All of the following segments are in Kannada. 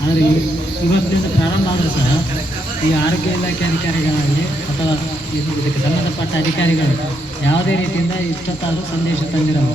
ಆದರೆ ಇವತ್ತಿನಿಂದ ಪ್ರಾರಂಭ ಆದರೂ ಸಹ ಈ ಆರೋಗ್ಯ ಇಲಾಖೆ ಅಧಿಕಾರಿಗಳಾಗಲಿ ಅಥವಾ ಇದಕ್ಕೆ ಸಂಬಂಧಪಟ್ಟ ಅಧಿಕಾರಿಗಳು ಯಾವುದೇ ರೀತಿಯಿಂದ ಇಷ್ಟೊತ್ತಾದರೂ ಸಂದೇಶ ತಂದಿರಲ್ಲ.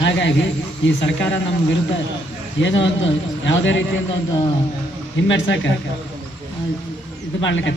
ಹಾಗಾಗಿ ಈ ಸರ್ಕಾರ ನಮ್ಮ ವಿರುದ್ಧ ಏನೋ ಒಂದು ಯಾವುದೇ ರೀತಿಯಿಂದ ಒಂದು ಹಿಮ್ಮೆಟ್ಸೋಕ್ಕೆ ಇದು ಮಾಡ್ಲಿಕ್ಕೆ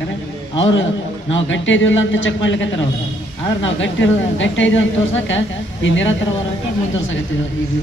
ಅವರು ನಾವು ಗಟ್ಟಿ ಇದೀವಲ್ಲ ಅಂತ ಚೆಕ್ ಮಾಡ್ಲಿಕ್ಕತ್ತಾರ ಅವರು. ಆದ್ರೆ ನಾವು ಗಟ್ಟಿ ಗಟ್ಟಿ ಇದೀವಿ ಅಂತ ತೋರ್ಸಕ್ಕೆ ಈ ನಿರಂತರ ಹೋರಾಟ ಮುಂದುವರ್ಸಕತ್ತೀವಿ. ಇದು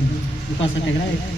ಉಪವಾಸ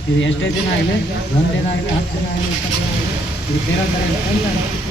ಇದು ಎಷ್ಟೇ ದಿನ ಆಗಲಿ, ಒಂದು ದಿನ ಆಗಲಿ, ಹತ್ತು ದಿನ ಆಗಲಿ ಇದು ನಿರಂತರ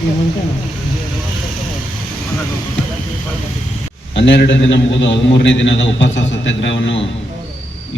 ಈ ಮೂಲಕ ಹನ್ನೆರಡು ದಿನ ಮುಗಿದು ಹದಿಮೂರನೇ ದಿನದ ಉಪವಾಸ ಸತ್ಯಾಗ್ರಹವನ್ನು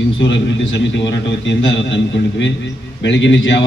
ಇಂಸೂರು ಅಭಿವೃದ್ಧಿ ಸಮಿತಿ ಹೋರಾಟ ವತಿಯಿಂದ ಹಮ್ಮಿಕೊಂಡಿದ್ವಿ ಬೆಳಗಿನ ಜಾವ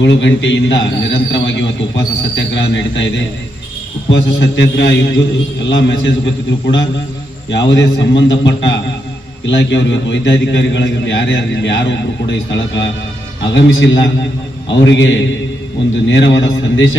ಏಳು ಗಂಟೆಯಿಂದ ನಿರಂತರವಾಗಿ ಇವತ್ತು ಉಪವಾಸ ಸತ್ಯಾಗ್ರಹ ನಡೀತಾ ಇದೆ. ಉಪವಾಸ ಸತ್ಯಾಗ್ರಹ ಇದ್ದು ಎಲ್ಲ ಮೆಸೇಜ್ ಗೊತ್ತಿದ್ರು ಕೂಡ ಯಾವುದೇ ಸಂಬಂಧಪಟ್ಟ ಇಲಾಖೆಯವರು, ಇವತ್ತು ವೈದ್ಯಾಧಿಕಾರಿಗಳಾಗಿರಲಿ ಯಾರೇ ಯಾರು ಯಾರೊಬ್ಬರು ಕೂಡ ಈ ಸ್ಥಳಕ್ಕೆ ಆಗಮಿಸಿಲ್ಲ. ಅವರಿಗೆ ಒಂದು ನೇರವಾದ ಸಂದೇಶ,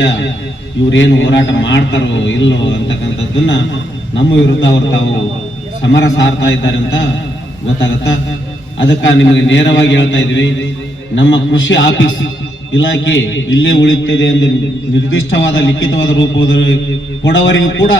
ಇವರೇನು ಹೋರಾಟ ಮಾಡ್ತಾರೋ ಇಲ್ಲೋ ಅಂತಕ್ಕಂಥದ್ದನ್ನ ನಮ್ಮ ವಿರುದ್ಧ ಅವರು ತಾವು ಸಮರ ಸಾರ್ತಾ ಇದ್ದಾರೆ ಅಂತ ಗೊತ್ತಾಗತ್ತಾ? ಅದಕ್ಕೆ ನಿಮಗೆ ನೇರವಾಗಿ ಹೇಳ್ತಾ ಇದ್ವಿ ನಮ್ಮ ಕೃಷಿ ಆಫೀಸ್ ಇಲಾಖೆ ಇಲ್ಲೇ ಉಳಿಯುತ್ತದೆ ಎಂದು ನಿರ್ದಿಷ್ಟವಾದ ಲಿಖಿತವಾದ ರೂಪದಲ್ಲಿ ಕೊಡವರಿಗೂ ಕೂಡ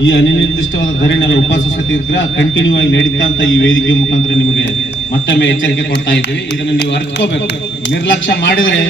ಈ ಅನಿರ್ದಿಷ್ಟವಾದ ಧರಣಿಯಲ್ಲಿ ಉಪವಾಸ ಸತ್ಯಾಗ್ರಹ ಕಂಟಿನ್ಯೂ ಆಗಿ ನಡೀತಾ ಅಂತ ಈ ವೇದಿಕೆ ಮುಖಾಂತರ ನಿಮಗೆ ಮತ್ತೊಮ್ಮೆ ಎಚ್ಚರಿಕೆ ಕೊಡ್ತಾ ಇದ್ದೀವಿ. ಇದನ್ನು ನೀವು ಅರ್ಥಕೋಬೇಕು ನಿರ್ಲಕ್ಷ್ಯ ಮಾಡಿದ್ರೆ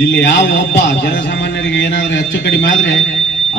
ಇಲ್ಲಿ ಯಾವ ಒಬ್ಬ ಜನಸಾಮಾನ್ಯರಿಗೆ ಏನಾದರೂ ಹೆಚ್ಚು ಕಡಿಮೆ ಆದ್ರೆ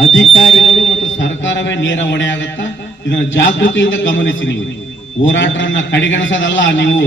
ಅಧಿಕಾರಿಗಳು ಮತ್ತು ಸರ್ಕಾರವೇ ನೇರ ಹೊಣೆ ಆಗುತ್ತಾ? ಇದನ್ನ ಜಾಗೃತಿಯಿಂದ ಗಮನಿಸಿ ನೀವು. ಹೋರಾಟರನ್ನ ಕಡೆಗಣಿಸೋದಲ್ಲ, ನೀವು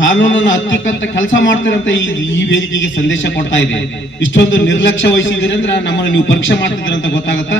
ಕಾನೂನನ್ನು ಹತ್ತಿಕ್ಕಂತ ಕೆಲಸ ಮಾಡ್ತೀರಂತ ಈ ಈ ವೇದಿಕೆಗೆ ಸಂದೇಶ ಕೊಡ್ತಾ ಇದೆ. ಇಷ್ಟೊಂದು ನಿರ್ಲಕ್ಷ್ಯ ವಹಿಸಿದಿರಿ ಅಂದ್ರೆ ನಮ್ಮನ್ನು ನೀವು ಪರೀಕ್ಷೆ ಮಾಡ್ತಿದ್ದೀರ ಅಂತ ಗೊತ್ತಾಗತ್ತ?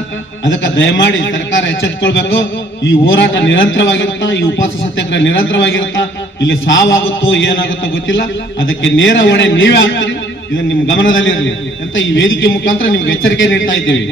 ಅದಕ್ಕೆ ದಯಮಾಡಿ ಸರ್ಕಾರ ಎಚ್ಚೆತ್ಕೊಳ್ಬೇಕು. ಈ ಹೋರಾಟ ನಿರಂತರವಾಗಿರುತ್ತಾ? ಈ ಉಪವಾಸ ಸತ್ಯಾಗ್ರಹ ನಿರಂತರವಾಗಿರುತ್ತಾ? ಇಲ್ಲಿ ಸಾವಾಗುತ್ತೋ ಏನಾಗುತ್ತೋ ಗೊತ್ತಿಲ್ಲ. ಅದಕ್ಕೆ ನೇರ ಹೊಣೆ ನೀವೇ ಆಗ್ತೀರಿ. ಇದನ್ನ ನಿಮ್ ಗಮನದಲ್ಲಿರಲಿ ಅಂತ ಈ ವೇದಿಕೆ ಮುಖಾಂತರ ನಿಮ್ಗೆ ಎಚ್ಚರಿಕೆ ನೀಡ್ತಾ ಇದ್ದೀವಿ.